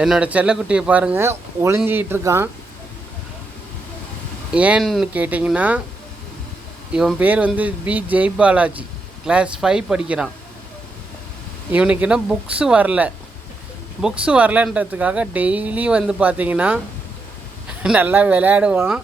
என்னோடய செல்லக்குட்டியை பாருங்கள் ஒளிஞ்சிக்கிட்டு இருக்கான். ஏன்னு கேட்டிங்கன்னா இவன் பேர் வந்து பி. ஜெய்பாலாஜி. கிளாஸ் ஃபைவ் படிக்கிறான். இவனுக்கு இன்னும் புக்ஸு வரல. புக்ஸு வரலன்றதுக்காக டெய்லி வந்து பார்த்தீங்கன்னா நல்லா விளையாடுவான்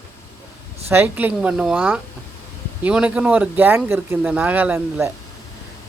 சைக்கிளிங் பண்ணுவான். இவனுக்குன்னு ஒரு கேங் இருக்குது இந்த நாகாலாந்தில்.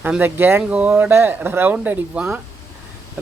அந்த கேங்கோட ரவுண்ட் அடிப்பான்.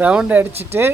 ரவுண்ட் அடிச்சுட்டு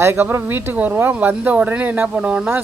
அதுக்கப்புறம் வீட்டுக்கு வருவான். வந்த உடனே என்ன பண்ணுவான்னா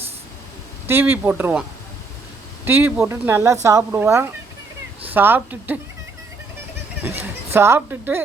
டிவி போட்டுருவான். டிவி போட்டுட்டு நல்லா சாப்பிடுவான். சாப்பிட்டுட்டு சாப்பிட்டுட்டு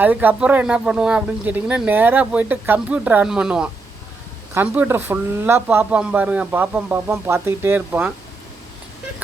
அதுக்கப்புறம் என்ன பண்ணுவான் அப்படின்னு கேட்டிங்கன்னா நேராக போயிட்டு கம்ப்யூட்டர் ஆன் பண்ணுவான். கம்ப்யூட்டர் ஃபுல்லாக பார்ப்பான் பாருங்க. பார்ப்பான் பார்ப்பான் பார்த்துக்கிட்டே இருப்பான்.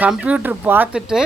கம்ப்யூட்டர் பார்த்துட்டு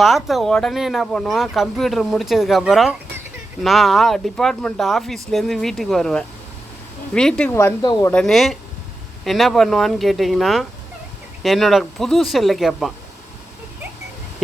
பார்த்த உடனே என்ன பண்ணுவான்? கம்ப்யூட்டர் முடித்ததுக்கப்புறம் நான் டிபார்ட்மெண்ட் ஆஃபீஸ்லேருந்து வீட்டுக்கு வருவேன். வீட்டுக்கு வந்த உடனே என்ன பண்ணுவான்னு கேட்டிங்கன்னா என்னோடய புது செல்லை கேட்பான்.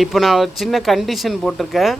இப்போ நான் ஒரு சின்ன கண்டிஷன் போட்டிருக்கேன்.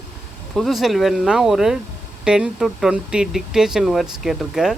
புது செல் வேணும்னா ஒரு ten to twenty dictation words கேட்டிருக்கேன்.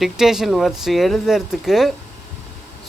டிக்டேஷன் வேர்ட்ஸ் எழுதுறதுக்கு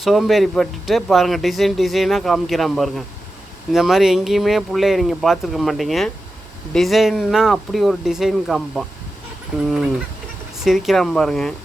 சோம்பேறிப்பட்டுட்டு பாருங்கள் டிசைன் டிசைனாக காமிக்கிறான் பாருங்கள் இந்த மாதிரி எங்கேயுமே பிள்ளைய நீங்கள் பார்த்துருக்க மாட்டீங்க. டிசைன்னா அப்படி ஒரு டிசைன் காமிப்பான். ம், சிரிக்கிறான் பாருங்கள்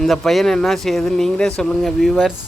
இந்த பையன் என்ன செய்யுதுன்னு நீங்களே சொல்லுங்கள் வியூவர்ஸ்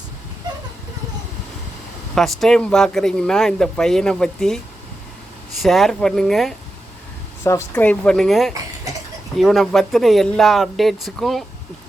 ஃபஸ்ட் டைம் பார்க்குறீங்கன்னா இந்த பையனை பற்றி ஷேர் பண்ணுங்கள் சப்ஸ்கிரைப் பண்ணுங்கள் இவனை பற்றின எல்லா அப்டேட்ஸுக்கும்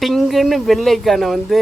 டிங்குன்னு பெல்லைக்கான வந்து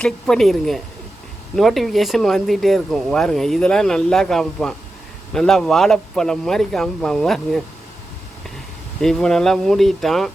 கிளிக் பண்ணிடுங்க நோட்டிஃபிகேஷன் வந்துகிட்டே இருக்கும். வாருங்க இதெல்லாம் நல்லா காமிப்பான். நல்லா வாழைப்பழம் மாதிரி காமிப்பான் பாருங்க இப்போ நல்லா மூடிட்டான்.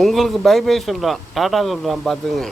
உங்களுக்கு பை பை சொல்கிறான் டாட்டா சொல்கிறான் பார்த்துங்க.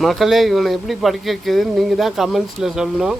மக்களே இவனை எப்படி படிக்க வைக்கிறதுன்னு நீங்கள் தான் கமெண்ட்ஸில் சொல்லணும்.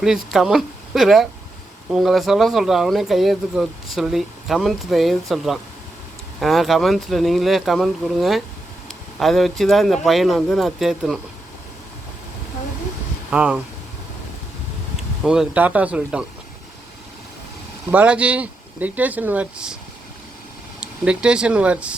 ப்ளீஸ் கமெண்ட்ஸில் உங்களை சொல்ல சொல்கிறான் அவனே கையெழுத்துக்க சொல்லி கமெண்ட்ஸில் எழுத சொல்கிறான் ஆ கமெண்ட்ஸில் நீங்களே கமெண்ட் கொடுங்க. அதை வச்சு தான் இந்த பையனை வந்து நான் தேர்த்தணும் ஆ. உங்களுக்கு டாட்டா சொல்லிட்டான். Balaji dictation words dictation words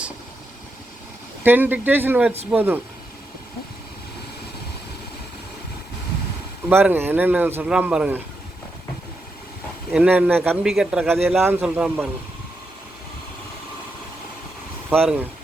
ten dictation words போதும். பாருங்கள் என்னென்ன சொல்கிறான் பாருங்கள் என்னென்ன கம்பி கட்டுற கதையெல்லாம் சொல்கிறான் பாருங்கள் பாருங்கள்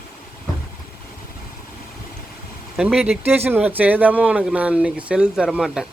தம்பி டிக்டேஷன் வச்சு எழுதாம உனக்கு நான் இன்னைக்கு செல் தரமாட்டேன்.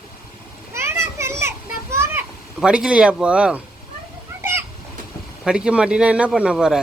செல்லு படிக்கலையா இப்போ படிக்க மாட்டீங்கன்னா என்ன பண்ண போகிற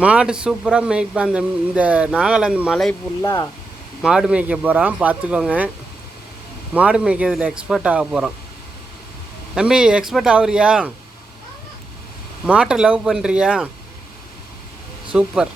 மாடு சூப்பராக மேய்ப்பேன் அந்த இந்த நாகாலாந்து மலை ஃபுல்லாக மாடு மேய்க்க போகிறான் பார்த்துக்கோங்க மாடு மேய்க்கிறதுல எக்ஸ்பர்ட் ஆக போகிறோம் தம்பி எக்ஸ்பர்ட் ஆகுறியா? மாட்டை லவ் பண்ணுறியா சூப்பர்.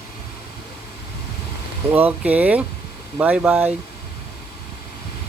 ஓகே. பாய் பாய்.